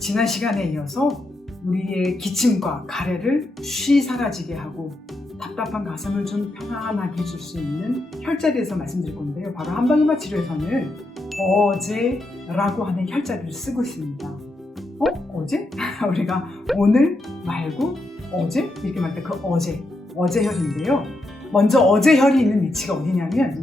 지난 시간에 이어서 우리의 기침과 가래를 쉬 사라지게 하고 답답한 가슴을 좀 편안하게 해줄 수 있는 혈자에 대해서 말씀드릴 건데요. 바로 한방음악 치료에서는 어제라고 하는 혈자를 쓰고 있습니다. 어? 어제? 우리가 오늘 말고 어제? 이렇게 말때그 어제, 어제 혈인데요. 먼저 어제 혈이 있는 위치가 어디냐면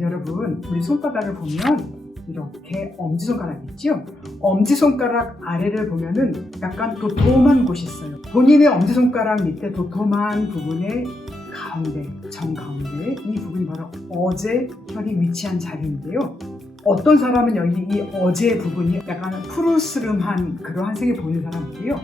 여러분 우리 손바닥을 보면 이렇게 엄지손가락 있죠? 엄지손가락 아래를 보면은 약간 도톰한 곳이 있어요. 본인의 엄지손가락 밑에 도톰한 부분의 가운데, 정가운데 이 부분이 바로 어제 혈이 위치한 자리인데요. 어떤 사람은 여기 이 어제 부분이 약간 푸르스름한 그러한 색이 보이는 사람이고요.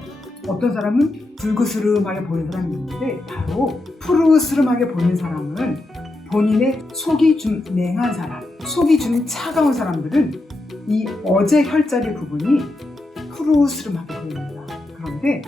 어떤 사람은 붉으스름하게 보이는 사람이 있는데 바로 푸르스름하게 보이는 사람은 본인의 속이 좀 냉한 사람, 속이 좀 차가운 사람들은 이 어제 혈자리 부분이 푸르스름하게 보입니다. 그런데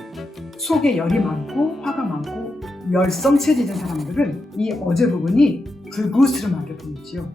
속에 열이 많고 화가 많고 열성 체질인 사람들은 이 어제 부분이 불구스름하게 보이지요.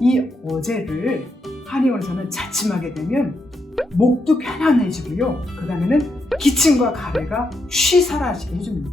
이 어제를 한의원에서는 자침하게 되면 목도 편안해지고요. 그 다음에는 기침과 가래가 쉬 사라지게 해줍니다.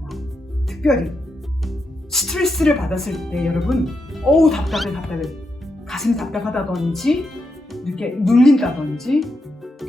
특별히 스트레스를 받았을 때 여러분 어우 답답해 답답해 가슴이 답답하다든지 이렇게 눌린다든지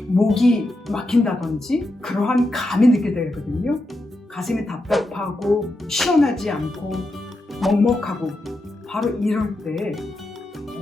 목이 막힌다든지 그러한 감이 느껴지거든요. 가슴이 답답하고 시원하지 않고 먹먹하고 바로 이럴 때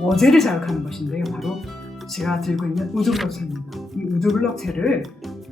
어제를 자극하는 것인데요. 바로 제가 들고 있는 우드블럭체입니다. 이 우드블럭체를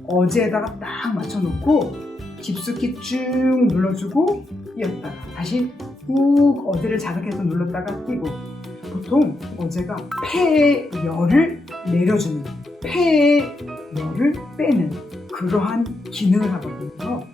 어제에다가 딱 맞춰놓고 깊숙이 쭉 눌러주고 끼었다가 다시 꾹 어제를 자극해서 눌렀다가 끼고 보통 어제가 폐의 열을 내려주는 폐의 열을 빼는 그러한 기능을 하거든요.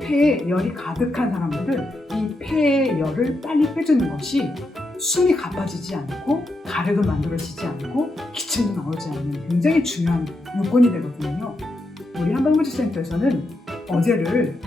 폐에 열이 가득한 사람들은 이 폐의 열을 빨리 빼주는 것이 숨이 가빠지지 않고 가래도 만들어지지 않고 기침도 나오지 않는 굉장히 중요한 요건이 되거든요. 우리 한방문치센터에서는 어제를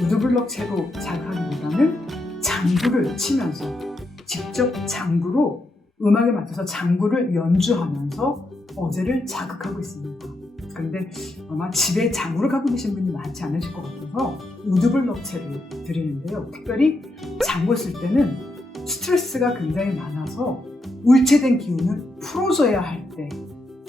우드블럭체로 자극하기보다는 장구를 치면서 직접 장구로 음악에 맞춰서 장구를 연주하면서 어제를 자극하고 있습니다. 그런데 아마 집에 장구를 갖고 계신 분이 많지 않으실 것 같아서 우드블 럭체를 드리는데요. 특별히 장구 쓸 때는 스트레스가 굉장히 많아서 울체된 기운을 풀어줘야 할 때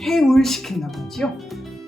해울시킨다든지요.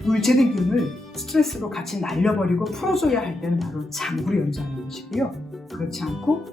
기운을 스트레스로 같이 날려버리고 풀어줘야 할 때는 바로 장구를 연주하는 것이고요. 그렇지 않고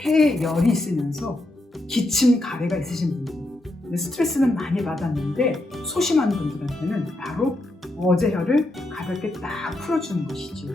폐에 열이 있으면서 기침 가래가 있으신 분들 스트레스는 많이 받았는데 소심한 분들한테는 바로 어제혈을 가볍게 딱 풀어주는 것이죠.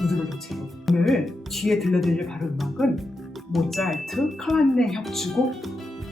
우드블럭체로 오늘 뒤에 들려드릴 바로 음악은 모차르트 클란네 협주곡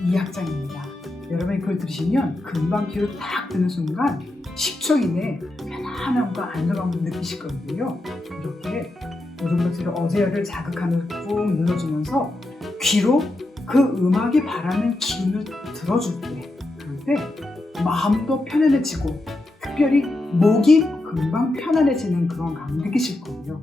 2악장입니다. 여러분이 그걸 들으시면 금방 귀로 딱 드는 순간 10초 이내에 편안함과 안정감을 느끼실 거고요. 이렇게 우드블럭체로 어제혈을 자극하면서 꾹 눌러주면서 귀로 그 음악이 바라는 기운을 들어줄 때 그럴 때 마음도 편안해지고 특별히 목이 금방 편안해지는 그런 감을 느끼실 거예요.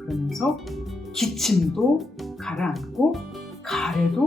그러면서 기침도 가라앉고 가래도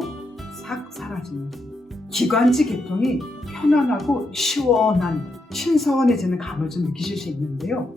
싹 사라지는 기관지 계통이 편안하고 시원한 신선해지는 감을 좀 느끼실 수 있는데요.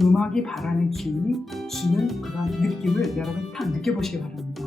음악이 바라는 기운이 주는 그런 느낌을 여러분 딱 느껴보시기 바랍니다.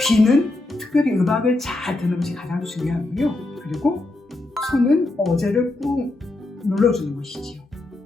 귀는 특별히 음악을 잘 듣는 것이 가장 중요하고요. 그리고 손은 어제를 꾹 눌러주는 것이지요.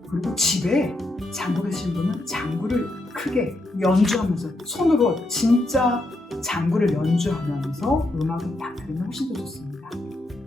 그리고 집에 장구 계신 분은 장구를 크게 연주하면서 손으로 진짜 장구를 연주하면서 음악을 딱 들으면 훨씬 더 좋습니다.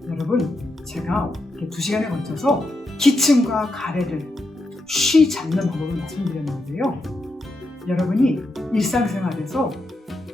여러분, 제가 두 시간에 걸쳐서 기침과 가래를 쉬 잡는 방법을 말씀드렸는데요. 여러분이 일상생활에서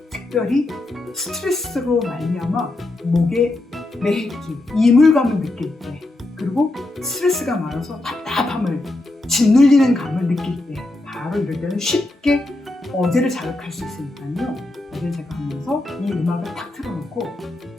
특별히 스트레스로 말미암아 목에 매기, 이물감을 느낄 때, 그리고 스트레스가 많아서 답답함을 짓눌리는 감을 느낄 때, 바로 이럴 때는 쉽게 어제를 자극할 수 있으니까요. 어제 제가 하면서 이 음악을 탁 틀어놓고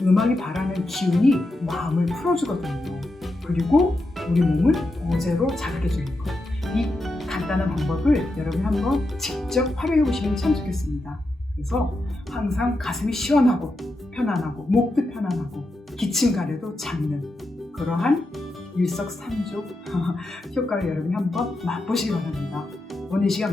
음악이 바라는 기운이 마음을 풀어주거든요. 그리고 우리 몸을 어제로 자극해주는 것. 이 간단한 방법을 여러분이 한번 직접 활용해 보시면 참 좋겠습니다. 그래서 항상 가슴이 시원하고 편안하고 목도 편안하고 기침 가래도 잡는 그러한 일석삼조 효과를 여러분이 한번 맛보시기 바랍니다. 오늘 시간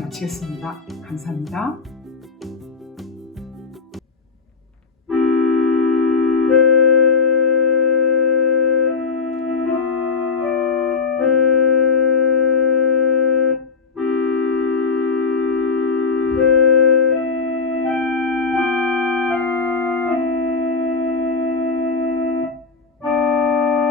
마치겠습니다. 감사합니다.